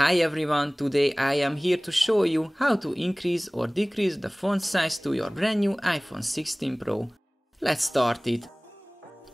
Hi everyone, today I am here to show you how to increase or decrease the font size to your brand new iPhone 16 Pro. Let's start it.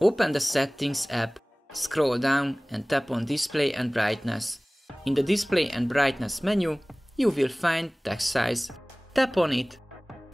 Open the settings app, scroll down and tap on display and brightness. In the display and brightness menu, you will find text size. Tap on it.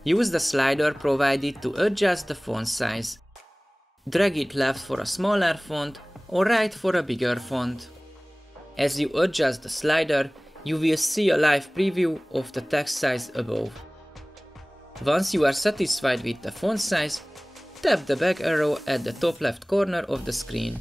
Use the slider provided to adjust the font size. Drag it left for a smaller font or right for a bigger font. As you adjust the slider, you will see a live preview of the text size above. Once you are satisfied with the font size, tap the back arrow at the top left corner of the screen.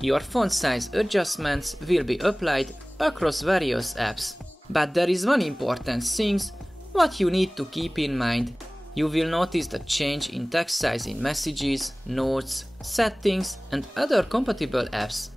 Your font size adjustments will be applied across various apps. But there is one important thing what you need to keep in mind. You will notice the change in text size in messages, notes, settings and other compatible apps.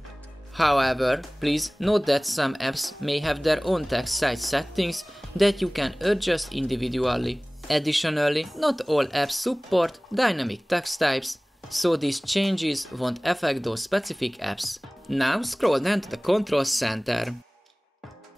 However, please note that some apps may have their own text size settings that you can adjust individually. Additionally, not all apps support dynamic text types, so these changes won't affect those specific apps. Now scroll down to the control center.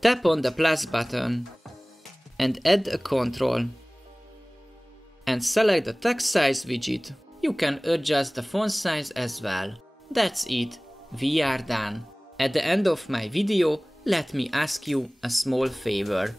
Tap on the plus button and add a control. And select the text size widget. You can adjust the font size as well. That's it we are done. At the end of my video, let me ask you a small favor.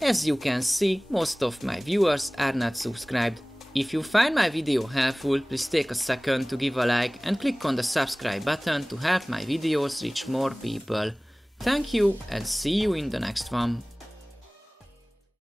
As you can see, most of my viewers are not subscribed. If you find my video helpful, please take a second to give a like and click on the subscribe button to help my videos reach more people. Thank you and see you in the next one.